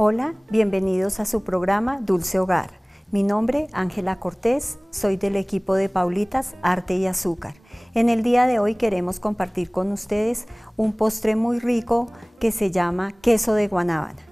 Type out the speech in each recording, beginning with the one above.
Hola, bienvenidos a su programa Dulce Hogar. Mi nombre, Ángela Cortés, soy del equipo de Paulitas Arte y Azúcar. En el día de hoy queremos compartir con ustedes un postre muy rico que se llama queso de guanábana.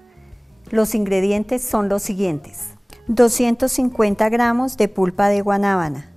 Los ingredientes son los siguientes. 250 gramos de pulpa de guanábana,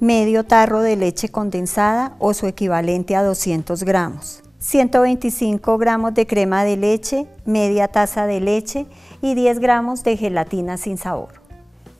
medio tarro de leche condensada o su equivalente a 200 gramos, 125 gramos de crema de leche, media taza de leche y 10 gramos de gelatina sin sabor.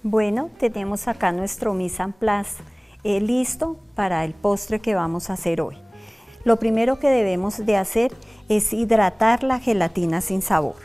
Bueno, tenemos acá nuestro mise en place eh, listo para el postre que vamos a hacer hoy. Lo primero que debemos de hacer es hidratar la gelatina sin sabor.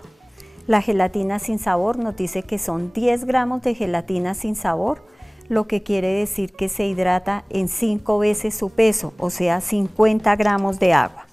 La gelatina sin sabor nos dice que son 10 gramos de gelatina sin sabor, lo que quiere decir que se hidrata en 5 veces su peso, o sea 50 gramos de agua.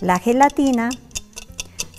La gelatina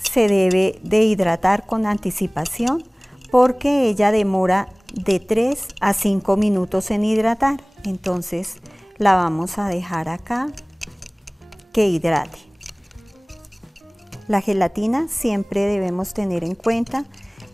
se debe de hidratar con anticipación porque ella demora de 3 a 5 minutos en hidratar. Entonces la vamos a dejar acá que hidrate. La gelatina siempre debemos tener en cuenta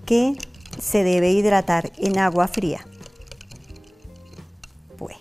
que se debe hidratar en agua fría. Bueno,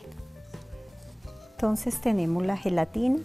entonces tenemos la gelatina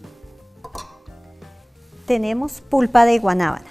tenemos pulpa de guanábana.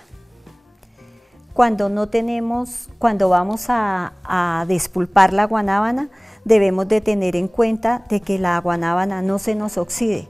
Cuando no tenemos, cuando vamos a, despulpar la guanábana, debemos de tener en cuenta de que la guanábana no se nos oxide.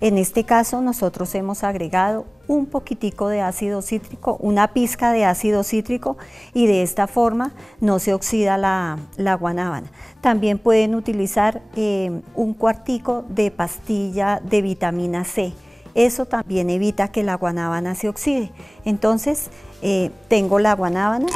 En este caso nosotros hemos agregado un poquitico de ácido cítrico, una pizca de ácido cítrico y de esta forma no se oxida la, guanábana. También pueden utilizar eh, un cuartico de pastilla de vitamina C eso también evita que la guanábana se oxide. Entonces, eh, tengo la guanábana.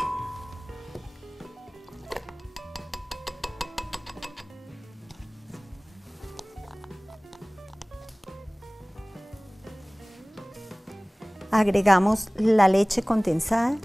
Agregamos la leche condensada.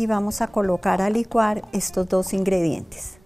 Y vamos a colocar a licuar estos dos ingredientes.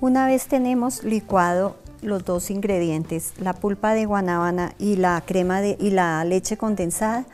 Una vez tenemos licuado los dos ingredientes, la pulpa de guanábana y la crema de, y la leche condensada,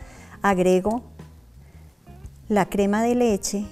agrego la crema de leche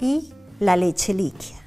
y la leche líquida.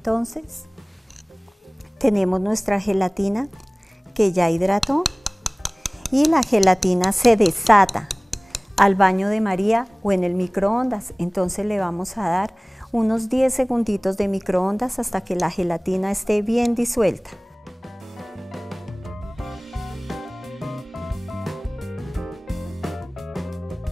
Entonces, tenemos nuestra gelatina que ya hidrató y la gelatina se desata al baño de María o en el microondas. Entonces le vamos a dar unos 10 segunditos de microondas hasta que la gelatina esté bien disuelta.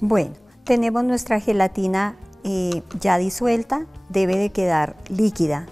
Bueno, tenemos nuestra gelatina eh, ya disuelta, debe de quedar líquida.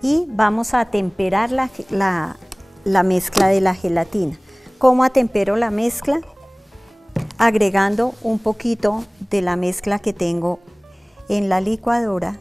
Y vamos a temperar la, la mezcla de la gelatina. ¿Cómo atempero la mezcla? Agregando un poquito de la mezcla que tengo en la licuadora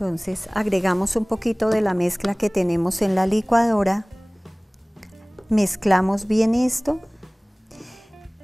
Entonces agregamos un poquito de la mezcla que tenemos en la licuadora, mezclamos bien esto.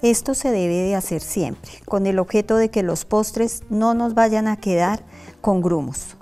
Esto se debe de hacer siempre, con el objeto de que los postres no nos vayan a quedar con grumos.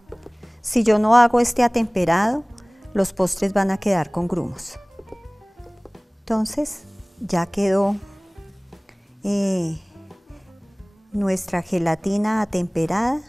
Si yo no hago este atemperado, los postres van a quedar con grumos. Entonces ya quedó eh, nuestra gelatina atemperada.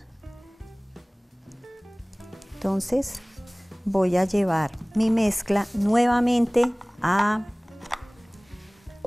Entonces voy a llevar mi mezcla nuevamente a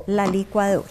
la licuadora.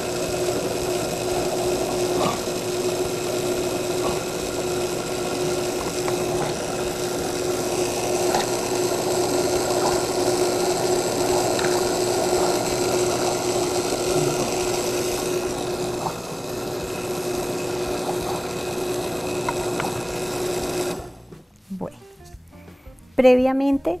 Previamente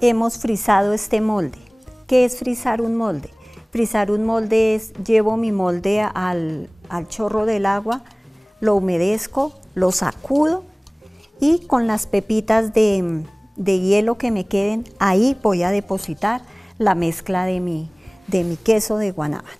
hemos frizado este molde. ¿Qué es frizar un molde? Frizar un molde es, llevo mi molde al, chorro del agua, lo humedezco, lo sacudo y con las pepitas de, de, hielo que me queden, ahí voy a depositar la mezcla de mi, de mi queso de guanábana.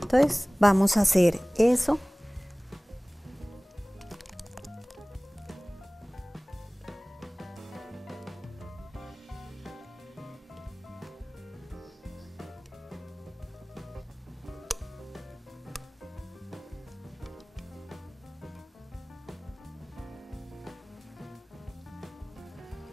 Entonces vamos a hacer eso.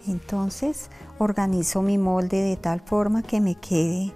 Entonces organizo mi molde de tal forma que me quede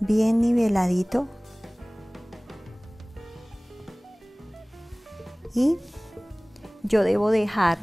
bien niveladito y yo debo dejar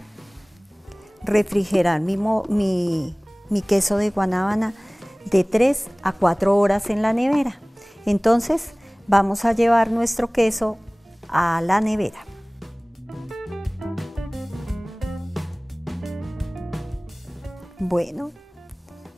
refrigerar mi, mi, queso de guanábana de 3 a 4 horas en la nevera. Entonces vamos a llevar nuestro queso a la nevera. Bueno,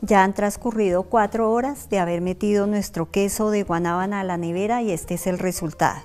ya han transcurrido cuatro horas de haber metido nuestro queso de guanábana a la nevera y este es el resultado.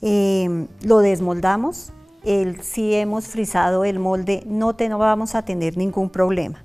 Em, lo desmoldamos, el, si hemos frizado el molde no, te, no vamos a tener ningún problema.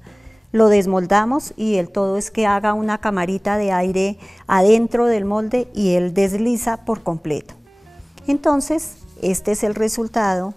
Lo desmoldamos y el todo es que haga una camarita de aire adentro del molde y él desliza por completo. Entonces, este es el resultado.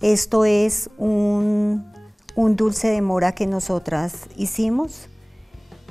Esto es un un dulce de mora que nosotras hicimos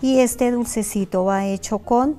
y este dulcecito va hecho con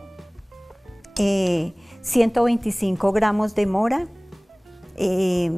125 eh, gramos de mora, eh,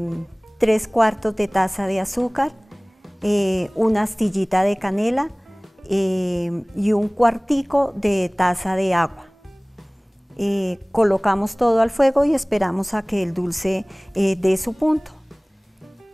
3 cuartos de taza de azúcar, eh, una astillita de canela eh, y un cuartico de taza de agua. colocamos todo al fuego y esperamos a que el dulce dé su punto.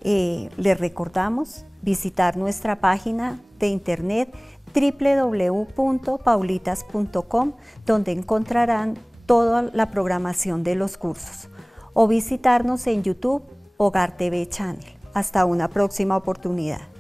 Le recordamos visitar nuestra página de internet www.paulitas.com donde encontrarán toda la programación de los cursos o visitarnos en YouTube Hogar TV Channel. Hasta una próxima oportunidad.